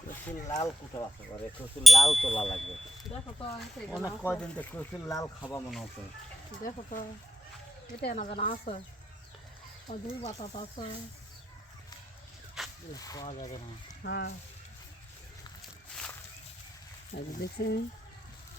কচুর লাল কুটো আছে করে কচুর লাল তোলা লাগবে। অনেক কয়দিন কচুর লাল খাবা মনে হচ্ছে দেখো তো। এটা না জানা আছে। দুই বাতাত আছে। পাওয়া যাবে না। হ্যাঁ। এই যে দেখছি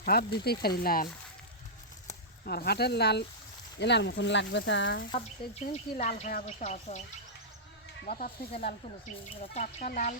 হাত দিতেই খালি লাল। আর হাটের লাল এলার মতন লাগবে তা। হাত দেখছেন কি লাল খায় অবস্থা আছে। বাতার থেকে লাল তুলেছি। টাটকা লাল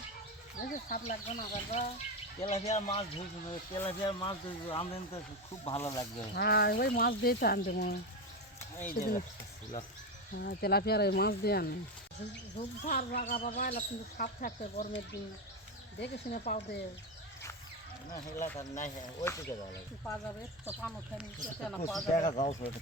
দেখে সাপ লাগবে না করবা তেলাপিয়া মাছ ধরছি তেলাপিয়া মাছ ধরছি আনলেন তো খুব ভালো লাগবে। হ্যাঁ ওই মাছ দিয়ে তো আনতে মনে। হ্যাঁ তেলাপিয়ার ওই মাছ দিয়ে আনে। ঝুপ ঝাড় ভাগা বাবা এলা কিন্তু সাপ থাকতে গরমের দিন। দেখে শুনে পাও দে। নাই হ্যাঁ ওই দিকে একটু পাওয়া যাবে তো পানো খানি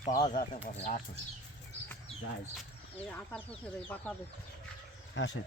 পাওয়া যাবে। যাই। এই আকার পুকুরে বাতা দে। আসে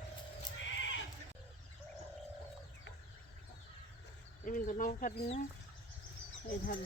এমনি তো নাম কাটি না এই ধারে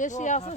বেশি আছে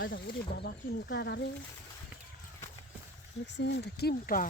ওই দেখো ওরে বাবা কি মোটা আরে দেখছি কি মোটা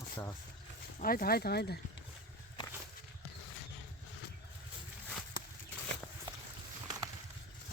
আচ্ছা আচ্ছা আয় দা আয় দা আয় দা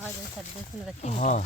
আয়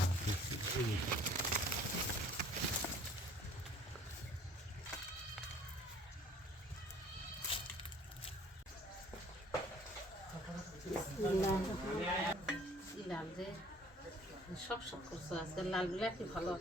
সব সব করছে আজকে লাল কি ভালো।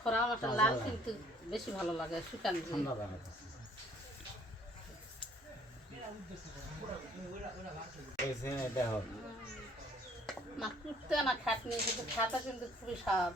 খরা মাঠে লাল কিন্তু বেশি ভালো লাগে শুকান না কুটতে না খাটনি কিন্তু খাতা কিন্তু খুবই স্বাদ।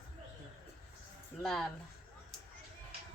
লাল।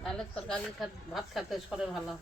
লালের তরকারি খাত ভাত খেতে সরে ভালো।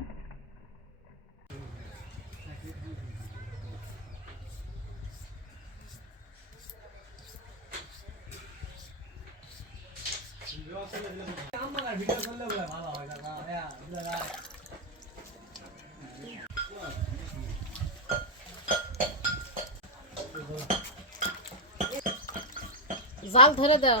জাল ধরে দাও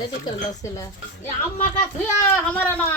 রেডি করে লো ছেলে এ আম্মা কা থুয়া আমারা না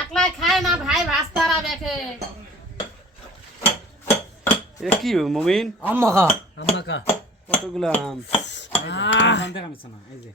একলাই খায় না ভাই ভাস্তারা দেখে এটা কি মমিন আম্মা খা আম্মা খা কতগুলো আম ধরবে না ভাগো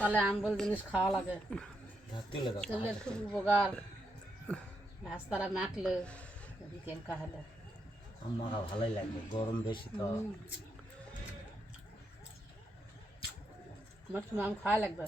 কালে আম্বল জিনিস খাওয়া লাগে। তেলের খুব উপকার। ভাস্তারা মাখলে বিকেল কাহলে। আম্মা ভালোই লাগবে গরম বেশি তো। আমার আম খাওয়া লাগবে।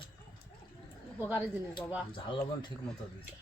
উপকারী জিনিস বাবা। ঝাল লবণ ঠিক মতো দিচ্ছে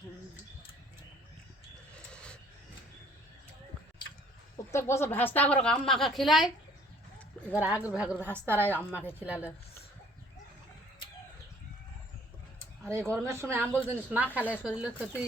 প্রত্যেক বছর ভাস্তা করে আম্মাকে খিলায় এবার আগের ভাগের ভাস্তারাই আম্মাকে খিলালে। আর এই গরমের সময় আম্বল জিনিস না খেলে শরীরের ক্ষতি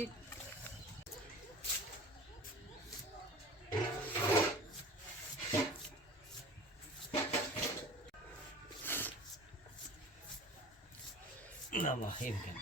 না বা এরকম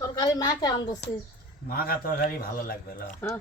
তরকারি মাকে আনবছি মাখা তরকারি ভালো লাগবে লো। হ্যাঁ?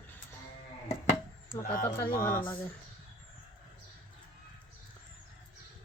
মাকা তরকারি ভালো লাগে।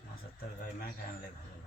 মাছের তরকারি মাখা আনলে ভালো লাগবে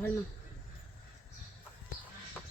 হয় না।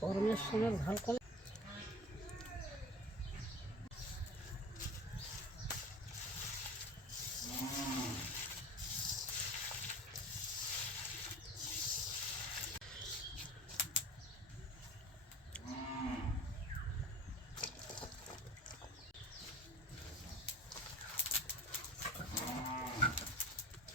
গরমের সময় ঝাল কম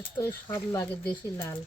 এতই স্বাদ লাগে দেশি লাল।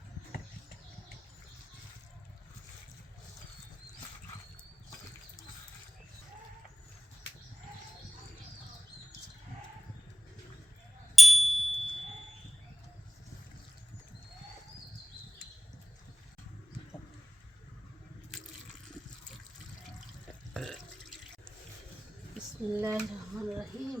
বিসমিল্লাহির রহমানির রহিম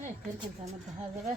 এই ফের কিন্তু আমার দেখা যাবে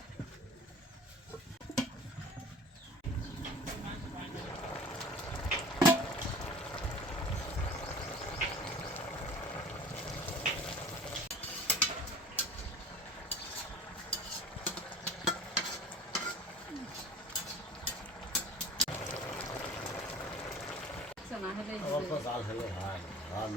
না হলে অল্প জাল হলে হয় হওয়ার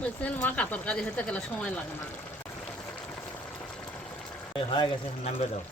বলছেন মাখা তরকারি হতে গেলে সময় লাগে না। হয়ে গেছে নামবে দাও।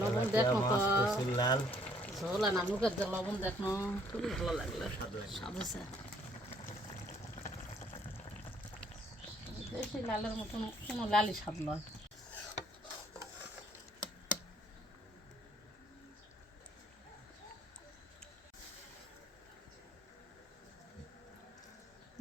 লবণ দেখো তো মাছ কচুর লাল। ঝোল আর মুখের যে লবণ দেখো খুবই ভালো লাগল। স্বাদ হয়েছে। দেশি লালের মতন কোনো লালই স্বাদ নয়।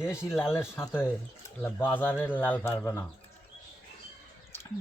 দেশি লালের সাথে বাজারের লাল পারবে না।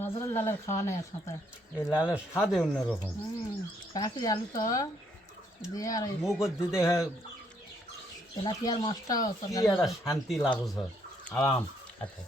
বাজারের লালের খাওয়া নেই একসাথে। এই লালের স্বাদে অন্যরকম। কাকি আলু তো। দিয়ে আর মুখ দিতে হয় তেলাপিয়ার মাছটাও কি একটা শান্তি লাগছে। আরাম আছে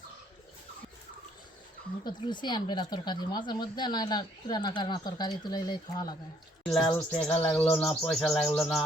রুচি আনবে না তরকারি মাছের মধ্যে না পুরানা কারণা তরকারি তুলে খাওয়া লাগে। লাল টাকা লাগল না পয়সা লাগল না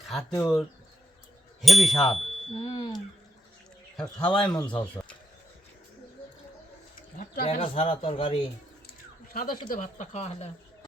খাতেও হেভি হুম। খাওয়াই মন ভাতটা টাকা ছাড়া তরকারি। সাদা সাথে ভাতটা খাওয়া হলে